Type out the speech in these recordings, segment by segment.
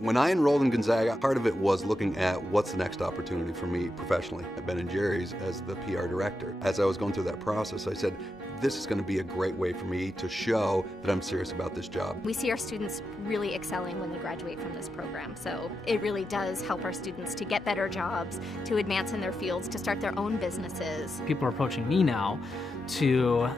When I enrolled in Gonzaga, part of it was looking at what's the next opportunity for me professionally at Ben & Jerry's as the PR director. As I was going through that process, I said, this is going to be a great way for me to show that I'm serious about this job. We see our students really excelling when they graduate from this program, so it really does help our students to get better jobs, to advance in their fields, to start their own businesses. People are approaching me now to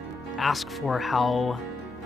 ask for how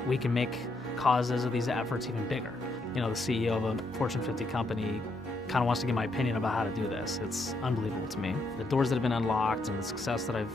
we can make causes of these efforts even bigger you know, the CEO of a Fortune 50 company kind of wants to get my opinion about how to do this. It's unbelievable to me. The doors that have been unlocked and the success that I've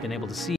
been able to see